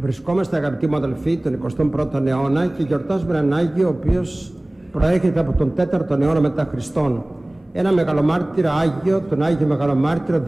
Βρισκόμαστε αγαπητοί μου αδελφοί τον 21ο αιώνα και γιορτάζουμε έναν Άγιο ο οποίος προέρχεται από τον 4ο αιώνα μετά Χριστόν. Ένα μεγαλομάρτυρο Άγιο, τον Άγιο Μεγαλομάρτυρο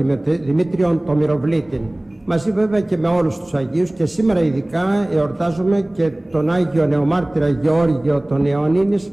Δημήτριον το Μυροβλήτη. Μαζί βέβαια και με όλους τους Αγίους και σήμερα ειδικά εορτάζουμε και τον Άγιο Νεομάρτυρα Γεώργιο τον Ιωαννίνης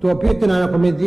το οποίο την ανακομιδή,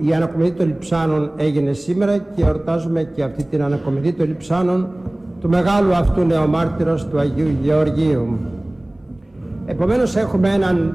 η ανακομιδή των Λιψάνων έγινε σήμερα και εορτάζουμε και αυτή την ανακομιδή των Λιψάνων του μεγάλου αυτού νεομάρτυρος του Αγίου Γεωργίου. Επομένως έχουμε έναν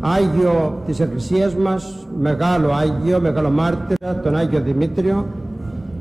Άγιο της Εκκλησίας μας, μεγάλο Άγιο, μεγαλομάρτυρα, τον Άγιο Δημήτριο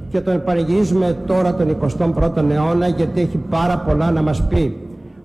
και τον πανηγυρίζουμε τώρα τον 21ο αιώνα γιατί έχει πάρα πολλά να μας πει.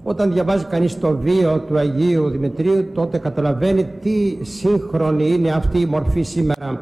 Όταν διαβάζει κανείς το βίο του Αγίου Δημητρίου τότε καταλαβαίνει τι σύγχρονη είναι αυτή η μορφή σήμερα.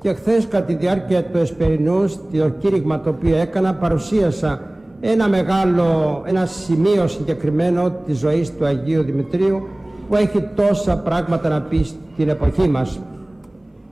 Και χθες κατά τη διάρκεια του Εσπερινού, το κήρυγμα το οποίο έκανα, παρουσίασα ένα μεγάλο, ένα σημείο συγκεκριμένο της ζωής του Αγίου Δημητρίου που έχει τόσα πράγματα να πει στην εποχή μας.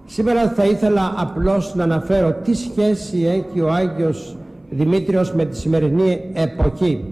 Σήμερα θα ήθελα απλώς να αναφέρω τι σχέση έχει ο Άγιος Δημήτριος με τη σημερινή εποχή.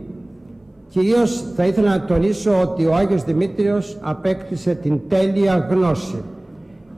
Κυρίως θα ήθελα να τονίσω ότι ο Άγιος Δημήτριος απέκτησε την τέλεια γνώση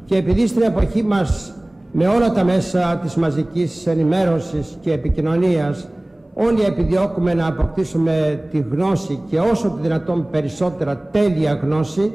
και επειδή στην εποχή μας με όλα τα μέσα της μαζικής ενημέρωσης και επικοινωνίας όλοι επιδιώκουμε να αποκτήσουμε τη γνώση και όσο το δυνατόν περισσότερα τέλεια γνώση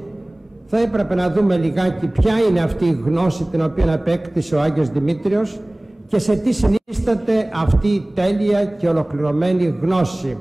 θα έπρεπε να δούμε λιγάκι ποια είναι αυτή η γνώση την οποία απέκτησε ο Άγιος Δημήτριος και σε τι συνίσταται αυτή η τέλεια και ολοκληρωμένη γνώση.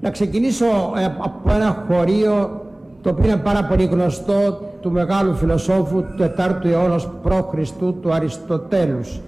Να ξεκινήσω ε, από ένα χωρίο το οποίο είναι πάρα πολύ γνωστό του μεγάλου φιλοσόφου του 4ου αιώνα π.Χ. του Αριστοτέλους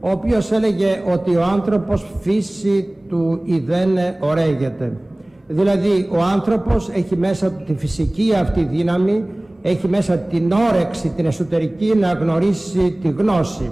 ο οποίος έλεγε ότι ο άνθρωπος φύση του ιδένε ωραίγεται. Δηλαδή ο άνθρωπος έχει μέσα τη φυσική αυτή δύναμη, έχει μέσα την όρεξη, την εσωτερική να γνωρίσει τη γνώση.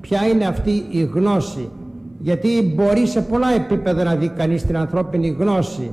Ποια είναι αυτή η γνώση; Γιατί μπορεί σε πολλά επίπεδα να δει κανείς την ανθρώπινη γνώση.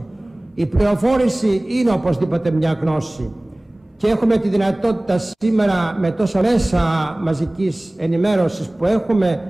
Η πληροφόρηση είναι οπωσδήποτε μια γνώση. Και έχουμε τη δυνατότητα σήμερα με τόσα μέσα μαζικής ενημέρωσης που έχουμε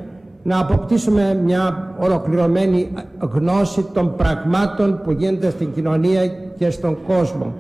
να αποκτήσουμε μια ολοκληρωμένη γνώση των πραγμάτων που γίνονται στην κοινωνία και στον κόσμο.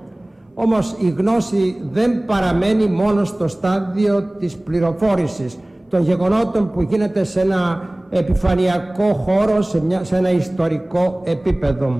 Όμως η γνώση δεν παραμένει μόνο στο στάδιο της πληροφόρησης των γεγονότων που γίνεται σε ένα επιφανειακό χώρο, σε, μια, σε ένα ιστορικό επίπεδο.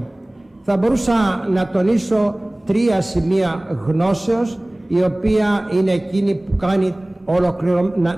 Θα μπορούσα να τονίσω τρία σημεία γνώσεως η οποία είναι εκείνη που κάνει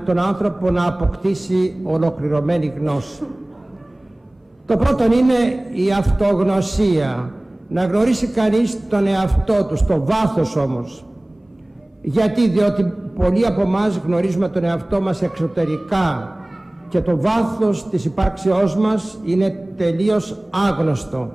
τον άνθρωπο να αποκτήσει ολοκληρωμένη γνώση. Το πρώτο είναι η αυτογνωσία. Να γνωρίσει κανείς τον εαυτό του, στο βάθος όμως. Γιατί, διότι πολλοί από εμάς γνωρίζουμε τον εαυτό μας εξωτερικά και το βάθος της υπάρξεώς μας είναι τελείως άγνωστο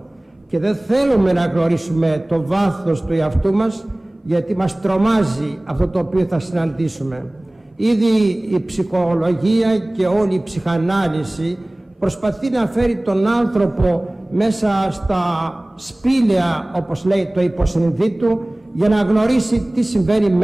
και δεν θέλουμε να γνωρίσουμε το βάθος του εαυτού μας γιατί μας τρομάζει αυτό το οποίο θα συναντήσουμε. Ήδη η ψυχολογία και όλη η ψυχανάλυση προσπαθεί να φέρει τον άνθρωπο μέσα στα σπήλαια, όπως λέει το υποσυνδίτου, για να γνωρίσει τι συμβαίνει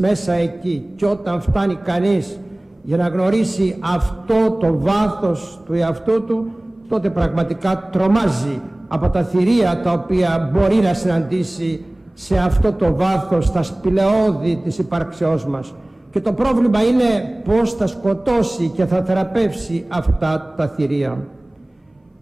μέσα εκεί. Και όταν φτάνει κανείς για να γνωρίσει αυτό το βάθος του εαυτού του, τότε πραγματικά τρομάζει από τα θηρία τα οποία μπορεί να συναντήσει σε αυτό το βάθος, στα σπηλαιώδη της υπάρξεώς μας και το πρόβλημα είναι πώς θα σκοτώσει και θα θεραπεύσει αυτά τα θηρία.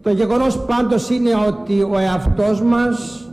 Το γεγονός πάντως είναι ότι ο εαυτός μας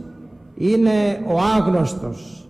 είναι ο άγνωστος.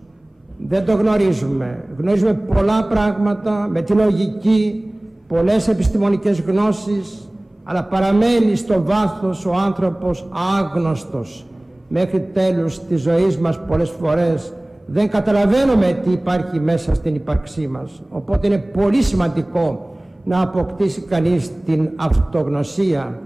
Δεν το γνωρίζουμε. Γνωρίζουμε πολλά πράγματα με τη λογική, πολλές επιστημονικές γνώσεις, αλλά παραμένει στο βάθος ο άνθρωπος άγνωστος μέχρι τέλους της ζωής μας πολλές φορές δεν καταλαβαίνουμε τι υπάρχει μέσα στην ύπαρξή μας. Οπότε είναι πολύ σημαντικό να αποκτήσει κανείς την αυτογνωσία.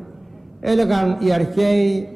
Έλεγαν οι αρχαίοι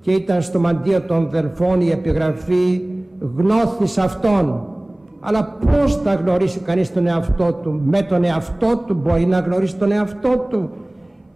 και ήταν στο μαντίο των δελφών η επιγραφή γνώθης αυτών. Αλλά πώς θα γνωρίσει κανείς τον εαυτό του; Με τον εαυτό του μπορεί να γνωρίσει τον εαυτό του;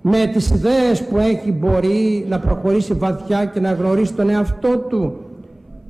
Με τις ιδέες που έχει μπορεί να προχωρήσει βαθιά και να γνωρίσει τον εαυτό του;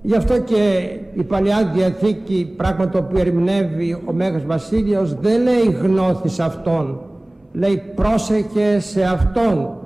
Γι' αυτό και η Παλαιά Διαθήκη, πράγμα το οποίο ερμηνεύει ο Μέγας Βασίλειος, δεν λέει γνώθης αυτόν. Λέει πρόσεχε σε αυτόν.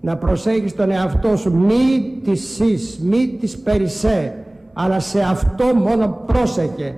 να προσέχεις τον εαυτό σου μη της σεις, μη της περισσέ αλλά σε αυτό μόνο πρόσεχε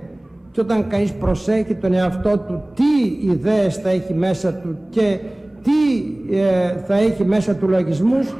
και όταν κανείς προσέχει τον εαυτό του τι ιδέες θα έχει μέσα του και τι ε, θα έχει μέσα του λογισμούς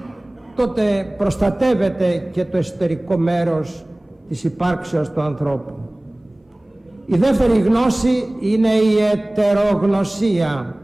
τότε προστατεύεται και το εσωτερικό μέρος της υπάρξεως του ανθρώπου. Η δεύτερη γνώση είναι η ετερογνωσία.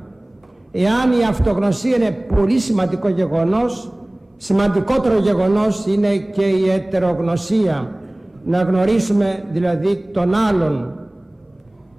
Εάν η αυτογνωσία είναι πολύ σημαντικό γεγονός, σημαντικότερο γεγονός είναι και η ετερογνωσία. Να γνωρίσουμε δηλαδή τον άλλον,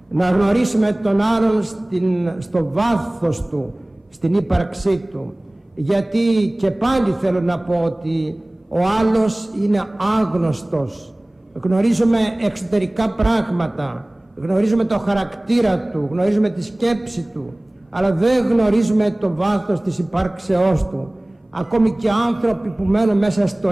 να γνωρίσουμε τον άλλον στην, στο βάθος του, στην ύπαρξή του. Γιατί και πάλι θέλω να πω ότι ο άλλος είναι άγνωστος. Γνωρίζουμε εξωτερικά πράγματα, γνωρίζουμε το χαρακτήρα του, γνωρίζουμε τη σκέψη του, αλλά δεν γνωρίζουμε το βάθος της υπάρξεώς του. Ακόμη και άνθρωποι που μένουν μέσα στο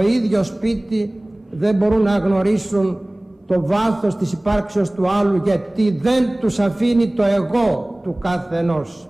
ίδιο σπίτι δεν μπορούν να γνωρίσουν το βάθος της υπάρξεως του άλλου γιατί δεν τους αφήνει το εγώ του κάθε ενός.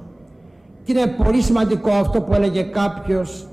Και είναι πολύ σημαντικό αυτό που έλεγε κάποιος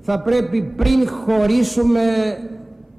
θα πρέπει πριν χωρίσουμε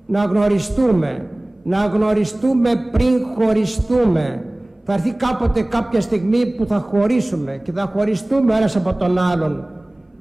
να γνωριστούμε να γνωριστούμε πριν χωριστούμε. Θα έρθει κάποτε κάποια στιγμή που θα χωρίσουμε και θα χωριστούμε ένας από τον άλλον.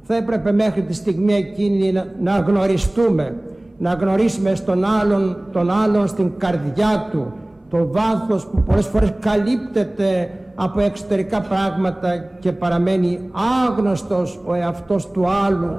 Θα έπρεπε μέχρι τη στιγμή εκείνη να, να γνωριστούμε να γνωρίσουμε στον άλλον, τον άλλον στην καρδιά του το βάθος που πολλές φορές καλύπτεται από εξωτερικά πράγματα και παραμένει άγνωστος ο εαυτός του άλλου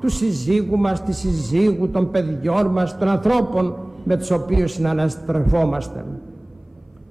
του συζύγου μας, της συζύγου, των παιδιών μας, των ανθρώπων με τους οποίους συναναστρεφόμαστε.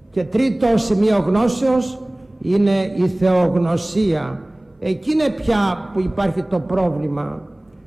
Και τρίτο σημείο γνώσεως είναι η θεογνωσία. Εκεί είναι πια που υπάρχει το πρόβλημα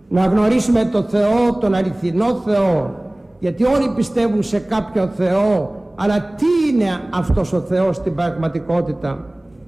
να γνωρίσουμε το Θεό, τον αληθινό Θεό γιατί όλοι πιστεύουν σε κάποιο Θεό αλλά τι είναι αυτός ο Θεός στην πραγματικότητα;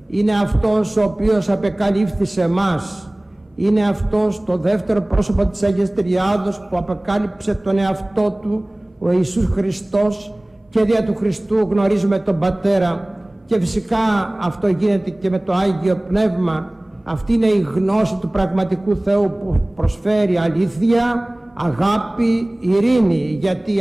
Είναι αυτός ο οποίος απεκαλύφθη σε μας είναι αυτός το δεύτερο πρόσωπο της Αγίας Τριάδος που απεκάλυψε τον εαυτό του ο Ιησούς Χριστός και δια του Χριστού γνωρίζουμε τον Πατέρα και φυσικά αυτό γίνεται και με το Άγιο Πνεύμα αυτή είναι η γνώση του πραγματικού Θεού που προσφέρει αλήθεια, αγάπη, ειρήνη. Γιατί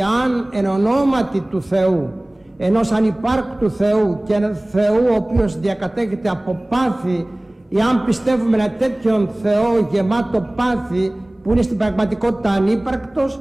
αν εν ονόματι του Θεού, ενός ανυπάρκτου Θεού και ένα Θεού ο οποίος διακατέχεται από πάθη, ή αν πιστεύουμε ένα τέτοιον Θεό γεμάτο πάθη που είναι στην πραγματικότητα ανύπαρκτος,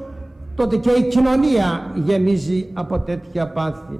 τότε και η κοινωνία γεμίζει από τέτοια πάθη.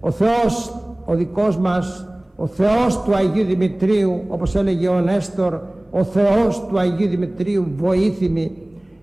Ο Θεός, ο δικός μας ο Θεός του Αγίου Δημητρίου όπως έλεγε ο Νέστορ ο Θεός του Αγίου Δημητρίου βοήθημη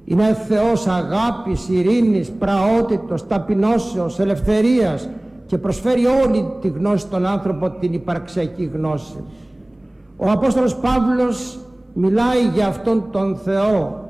είναι Θεός αγάπης, ειρήνης, πραότητος, ταπεινώσεως, ελευθερίας και προσφέρει όλη τη γνώση στον άνθρωπο την υπαρξιακή γνώση. Ο Απόστολος Παύλος μιλάει για αυτόν τον Θεό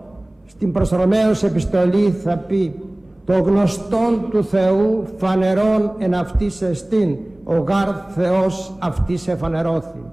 στην προς Ρωμαίους επιστολή θα πει το γνωστόν του Θεού φανερών εν αυτής εστίν ο γάρ Θεός αυτής εφανερώθη.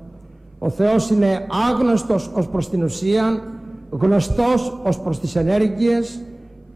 Ο Θεός είναι άγνωστος ως προς την ουσία, γνωστός ως προς τις ενέργειες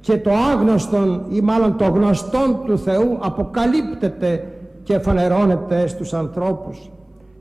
και το άγνωστον ή μάλλον το γνωστόν του Θεού αποκαλύπτεται και φανερώνεται στους ανθρώπους.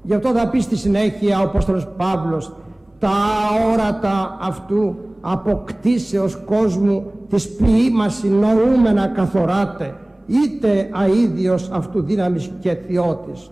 Γι' αυτό θα πει στη συνέχεια ο Απόστολος Παύλος τα αόρατα αυτού αποκτήσεως κόσμου της ποιήμαση νοούμενα καθοράτε είτε αίδιος αυτού δύναμης και θεότης.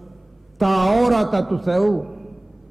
Τα αόρατα του Θεού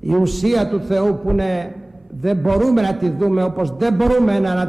η ουσία του Θεού που είναι δεν μπορούμε να τη δούμε όπως δεν μπορούμε να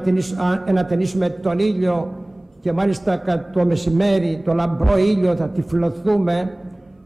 ανατενίσουμε τον ήλιο και μάλιστα το μεσημέρι το λαμπρό ήλιο θα τυφλωθούμε.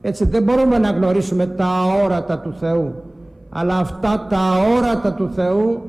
Έτσι δεν μπορούμε να γνωρίσουμε τα αόρατα του Θεού. Αλλά αυτά τα αόρατα του Θεού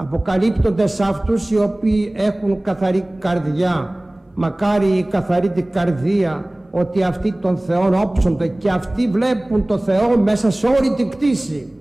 αποκαλύπτονται σε αυτούς οι οποίοι έχουν καθαρή καρδιά. Μακάρι η καθαρή την καρδία ότι αυτοί τον Θεό όψονται και αυτοί βλέπουν το Θεό μέσα σε όλη την κτήση.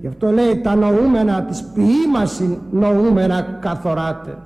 Γι' αυτό λέει τα νοούμενα της ποιήμαση νοούμενα καθοράτε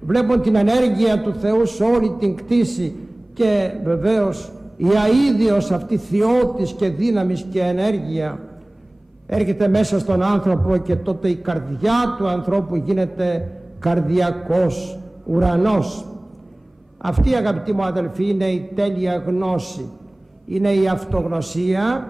βλέπουν την ενέργεια του Θεού σε όλη την κτήση και βεβαίως η αίδιος αυτή θειότης και δύναμης και ενέργεια έρχεται μέσα στον άνθρωπο και τότε η καρδιά του ανθρώπου γίνεται καρδιακός ουρανός. Αυτή αγαπητοί μου αδελφοί είναι η τέλεια γνώση. Είναι η αυτογνωσία,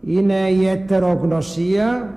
είναι η ετερογνωσία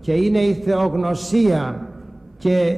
και είναι η θεογνωσία και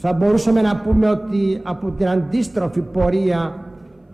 Θα μπορούσαμε να πούμε ότι από την αντίστροφη πορεία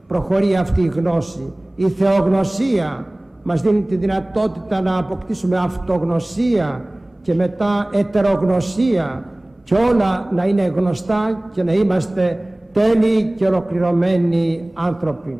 προχωρεί αυτή η γνώση. Η θεογνωσία μας δίνει τη δυνατότητα να αποκτήσουμε αυτογνωσία και μετά ετερογνωσία και όλα να είναι γνωστά και να είμαστε τέλειοι και ολοκληρωμένοι άνθρωποι.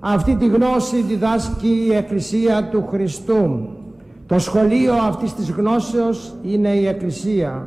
Αυτή τη γνώση διδάσκει η Εκκλησία του Χριστού. Το σχολείο αυτής της γνώσεως είναι η Εκκλησία.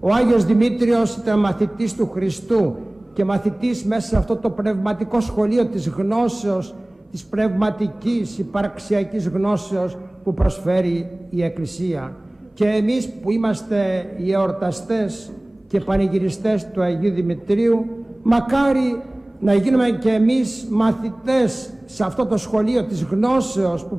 Ο Άγιος Δημήτριος ήταν μαθητής του Χριστού και μαθητής μέσα σε αυτό το πνευματικό σχολείο της γνώσεως, της πνευματικής υπαρξιακής γνώσεως που προσφέρει η Εκκλησία. Και εμείς που είμαστε οι εορταστές και πανηγυριστές του Αγίου Δημητρίου, μακάρι να γίνουμε και εμείς μαθητές σε αυτό το σχολείο της γνώσεως που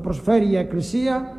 προσφέρει η Εκκλησία,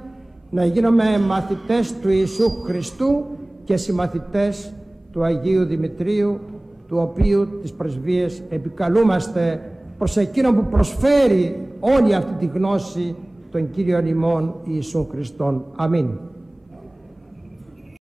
να γίνουμε μαθητές του Ιησού Χριστού και συμμαθητές του Αγίου Δημητρίου, του οποίου τις πρεσβείες επικαλούμαστε προς εκείνο που προσφέρει όλη αυτή τη γνώση των Κύριων ημών Ιησού Χριστών. Αμήν.